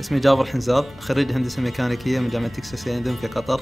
اسمي جابر حنزاب خريج هندسة ميكانيكية من جامعة تكساس اندم في قطر.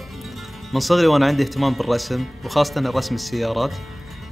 من صغري وأنا عندي اهتمام بالرسم وخاصة الرسم السيارات.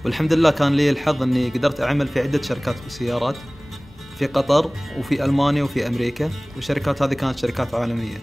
والحمد لله كان لي الحظ إني قدرت أعمل في عدة شركات بالسيارات في قطر وفي ألمانيا وفي أمريكا. والشركات هذه كانت شركات عالمية.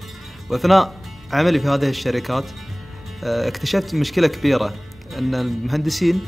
وأثناء عملي في هذه الشركات آه، اكتشفت مشكلة كبيرة إن المهندسين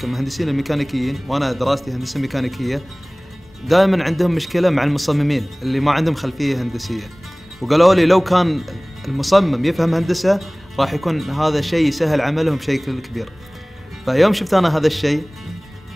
كمهندسين الميكانيكيين وأنا دراستي هندسة ميكانيكية دائما عندهم مشكلة مع المصممين اللي ما عندهم خلفية هندسية. وقالوا لي لو كان المصمم يفهم هندسة راح يكون هذا الشيء يسهل عملهم بشكل كبير. فيوم شفت أنا هذا الشيء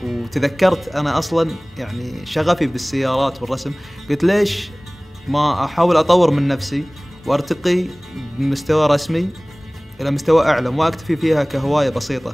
وتذكرت أنا أصلا يعني شغفي بالسيارات والرسم. قلت ليش ما أحاول أطور من نفسي وأرتقي بمستوى رسمي إلى مستوى أعلى ما اكتفي فيها كهواية بسيطة.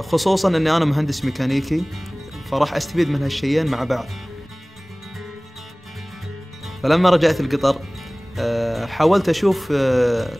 خصوصا إني أنا مهندس ميكانيكي فراح أستفيد من هالشيئين مع بعض. فلما رجعت القطر آه، حاولت أشوف آه،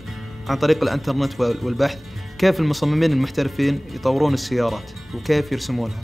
عن طريق الإنترنت والبحث كيف المصممين المحترفين يطورون السيارات وكيف يرسمونها.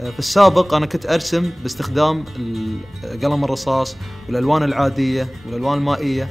آه، في السابق أنا كنت أرسم باستخدام قلم الرصاص والألوان العادية والألوان المائية.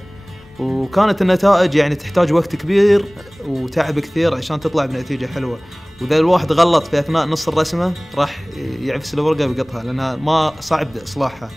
وكانت النتائج يعني تحتاج وقت كبير وتعب كثير عشان تطلع بنتيجة حلوة. وإذا الواحد غلط في أثناء نص الرسمة راح يعفس الورقه ويقطها لانها ما صعب إصلاحها.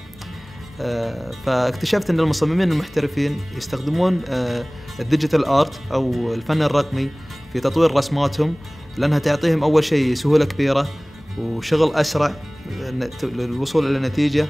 آه، فاكتشفت إن المصممين المحترفين يستخدمون آه، ال digital art أو الفن الرقمي في تطوير رسماتهم لأنها تعطيهم أول شيء سهولة كبيرة وشغل أسرع للوصول إلى نتيجه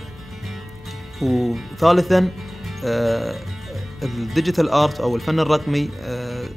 وثالثا آه، ال digital art أو الفن الرقمي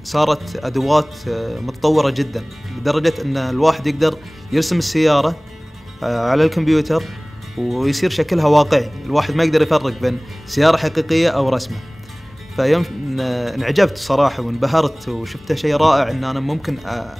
صارت أدوات متطورة جدا لدرجة أن الواحد يقدر يرسم السيارة على الكمبيوتر ويصير شكلها واقعي. الواحد ما يقدر يفرق بين سيارة حقيقية أو رسمة. فيوم انعجبت صراحة وانبهرت وشفته شيء رائع إن أنا ممكن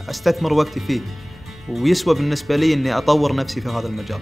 أستثمر وقتي فيه. ويسوى بالنسبة لي إني أطور نفسي في هذا المجال.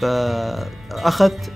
فأخذت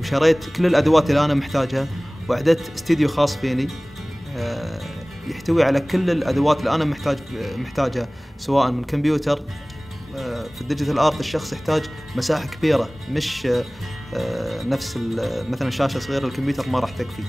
وشريت كل الأدوات اللي أنا محتاجها. واعددت استديو خاص فيني يحتوي على كل الأدوات اللي أنا محتاج محتاجها سواء من كمبيوتر آه، في ال digital art الشخص يحتاج مساحة كبيرة مش آه، نفس مثلا شاشة صغيرة الكمبيوتر ما راح تكفي.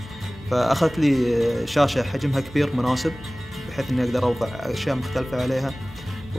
فأخذت لي شاشة حجمها كبير مناسب بحيث إني أقدر أوضع أشياء مختلفة عليها.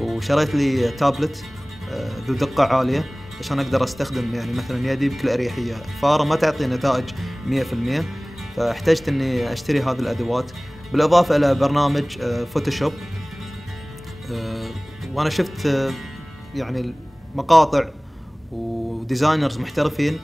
وشريت لي تابلت آه، ذو دقة عالية عشان أقدر أستخدم يعني مثلا يدي بكل أريحية. فارة ما تعطي نتائج 100% فاحتجت إني أشتري هذه الأدوات. بالإضافة إلى برنامج فوتوشوب وأنا شفت يعني مقاطع و designers محترفين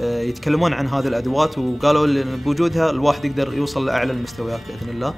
آه، يتكلمون عن هذه الأدوات وقالوا لي بوجودها الواحد يقدر يوصل لأعلى المستويات بإذن الله.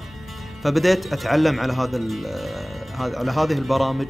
فبديت أتعلم على هذا آه، على هذه البرامج.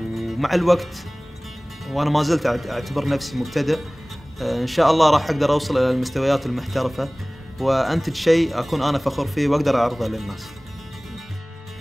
ومع الوقت وأنا ما زلت أعتبر نفسي مبتدئ آه، إن شاء الله راح أقدر أوصل إلى المستويات المحترفة. وأنتج شيء أكون أنا فخور فيه وأقدر أعرضه للناس.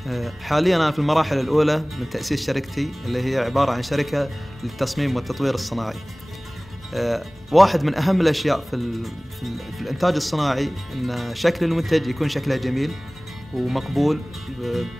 آه، حاليا أنا في المراحل الأولى من تأسيس شركتي اللي هي عبارة عن شركة للتصميم والتطوير الصناعي. آه، واحد من أهم الأشياء في, في الإنتاج الصناعي إن شكل المنتج يكون شكله جميل ومقبول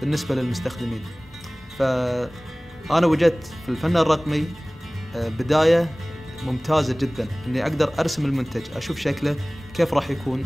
بالنسبة للمستخدمين. فأنا وجدت في الفن الرقمي آه، بداية ممتازة جدا إني أقدر أرسم المنتج أشوف شكله كيف راح يكون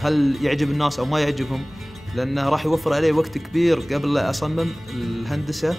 هل يعجب الناس أو ما يعجبهم لأنه راح يوفر علي وقت كبير قبل لا أصمم الهندسة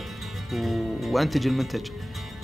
وأنتج المنتج.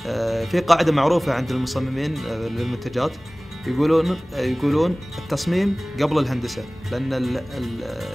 آه، في قاعدة معروفة عند المصممين آه، للمنتجات يقولون يقولون التصميم قبل الهندسة لأن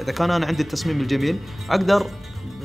إذا كان أنا عندي التصميم الجميل أقدر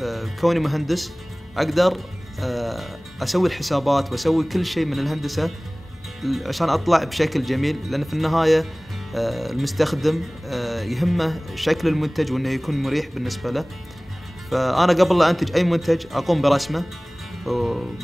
آه، كوني مهندس أقدر أسوي الحسابات وأسوي كل شيء من الهندسة عشان أطلع بشكل جميل لأن في النهاية آه، المستخدم آه، يهمه شكل المنتج وإنه يكون مريح بالنسبة له. فأنا قبل لا أنتج أي منتج أقوم برسمه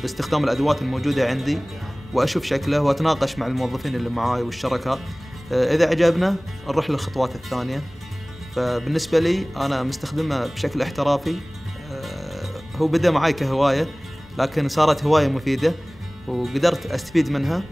باستخدام الأدوات الموجودة عندي وأشوف شكله وأتناقش مع الموظفين اللي معاي والشركاء آه، إذا عجبنا نروح للخطوات الثانية. فبالنسبة لي أنا مستخدمه بشكل احترافي. هو بدا معي كهواية لكن صارت هواية مفيدة وقدرت أستفيد منها.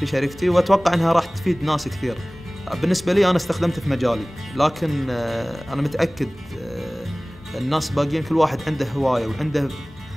في شركتي وأتوقع إنها راح تفيد ناس كثير. بالنسبة لي أنا استخدمته في مجالي لكن آه، أنا متأكد آه، الناس باقيين كل واحد عنده هواية وعنده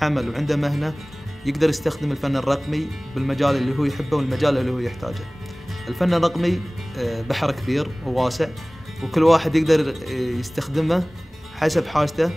عمل وعنده مهنة يقدر يستخدم الفن الرقمي بالمجال اللي هو يحبه والمجال اللي هو يحتاجه. الفن الرقمي آه، بحر كبير وواسع وكل واحد يقدر يستخدمه حسب حاجته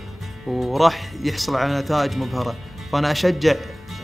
وراح يحصل على نتائج مبهرة. فأنا أشجع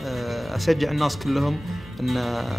آه، أشجع الناس كلهم أن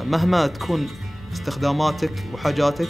مهما تكون استخداماتك وحاجاتك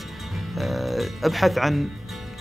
آه، أبحث عن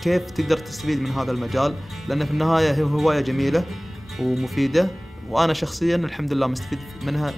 كيف تقدر تستفيد من هذا المجال لأن في النهاية هي هواية جميلة ومفيدة وأنا شخصيا الحمد لله مستفيد منها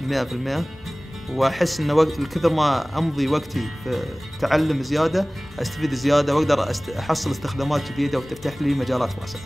100% وأحس إن وقت الكثر ما أمضي وقتي في تعلم زيادة أستفيد زيادة وأقدر أحصل استخدامات جديدة وتفتح لي مجالات واسعة.